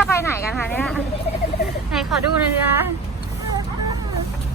จะไปไหนกันคะเนี่ย ไหนขอดูหน่อยนะ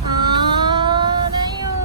อ๋อได้อยู่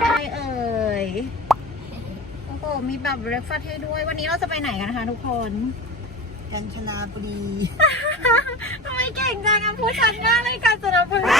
ใครเอ่ย โอ้โห มีแบบเบรกฟาสต์ให้ด้วย วันนี้เราจะไปไหนกันคะทุกคน กัญชนาบุรี ทำไมเก่งจังอะพูดชัดมากเลยกาญจนบุรี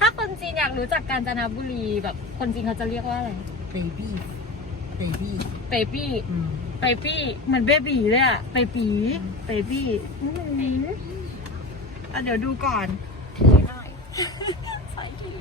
ถ้าคนจีนอยากรู้จักกาญจนบุรีแบบคนจีนเขาจะเรียกว่าอะไรเบบี้เบบี้เบบี้เบบี้เหมือนเบบีเลยอะเบบีเบบี้อะเดี๋ยวดูก่อน ถือหน่อยใส่ถือ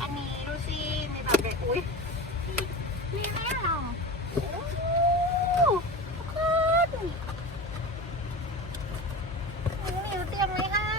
อันนี้ดูสิมีแบบเด็กอุ้ยมีไหมอะโอ้โหทุกคนหนูหมิวเตรียมไว้ให้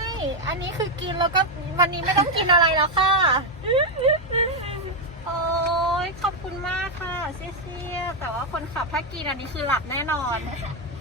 อันนี้คือ กินแล้วก็วันนี้ไม่ต้องกินอะไรแล้วค่ะ โอ้ยขอบคุณมากค่ะเซี่ยแต่ว่าคนขับถ้ากินอันนี้คือหลับแน่นอน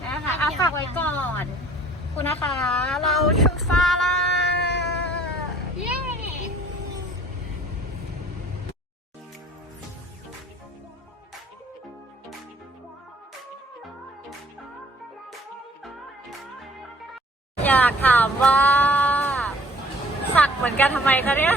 นะคะเอาฝากไว้ก่อน คุณนะคะ เราชุดฟ้าละเย้อยากถามว่า เหมือนกันทำไมคะเนี่ย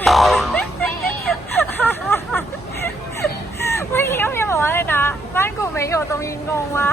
เมื่อกี้พี่บอกว่าอะไรนะ บ้านกูไม่อยู่ตรงยิงงงวะ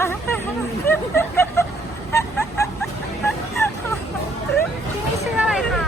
ที่นี่ชื่ออะไรคะ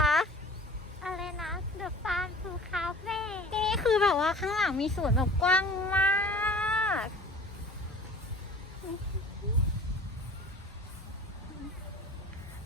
อะไรนะ The Farm to Cafe ที่นี่คือแบบว่าข้างหลังมีสวนแบบกว้างมาก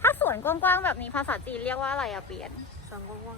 ถ้าสวนกว้างๆแบบนี้ภาษาจีนเรียกว่าอะไรอะเปลี่ยน สังกว่าง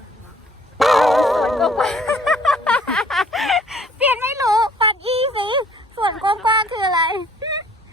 สวนกว้างๆเปลี่ยนไม่รู้ปัดยี่สิสวนกว้างๆคืออะไร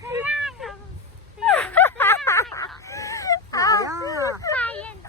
หายอ่ะ 在演唱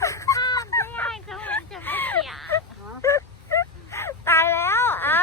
这样中文怎么讲？ ตายแล้ว อ่า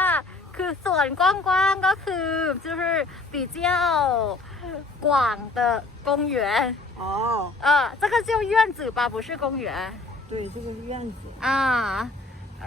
คือส่วนกว้างๆ ก็คือ就是比较广的公园哦，呃这个叫院子吧不是公园 对，这个是院子。啊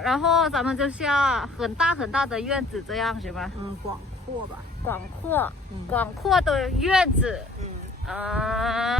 然后咱们就是要很大很大的院子这样是吗嗯，广阔吧。广阔嗯广阔的院子嗯， อ่า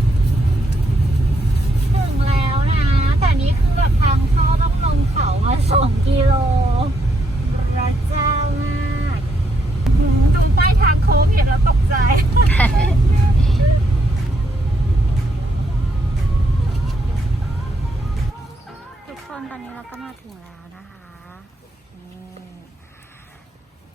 ถึงแล้วนะ แต่นี่คือแบบทางเข้าต้องลงเขามาสองกิโลพระเจ้า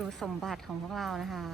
ดูสมบัติของพวกเรานะคะ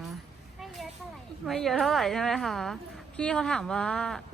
ไม่เยอะเท่าไหร่ไม่เยอะเท่าไหร่ใช่ไหมคะ พี่เขาถามว่า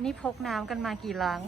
นี่พกน้ำกันมากี่ลัง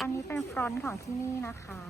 อันนี้เป็นฟรอนต์ของที่นี่นะคะ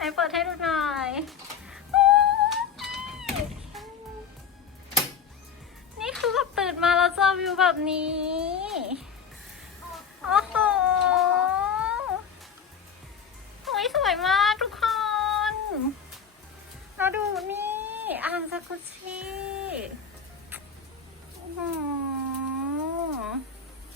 ไหนเปิดให้ดูหน่อยนี่คือแบบตื่นมาแล้วเจอวิวแบบนี้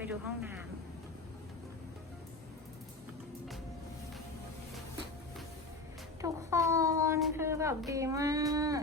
ไปดูห้องน้ำทุกคนคือแบบดีมาก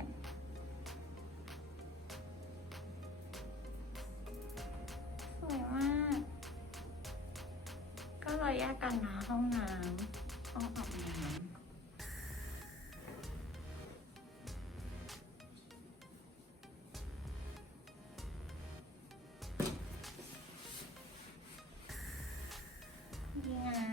สวยมาก ก็เลยแยกกันนะห้องน้ำ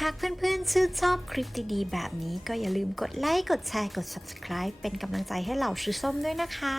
หากเพื่อนๆ ชื่นชอบคลิปดีๆ แบบนี้ก็อย่าลืมกดไลค์ กดแชร์ กด subscribe เป็นกำลังใจให้เหล่าชื่อส้มด้วยนะคะ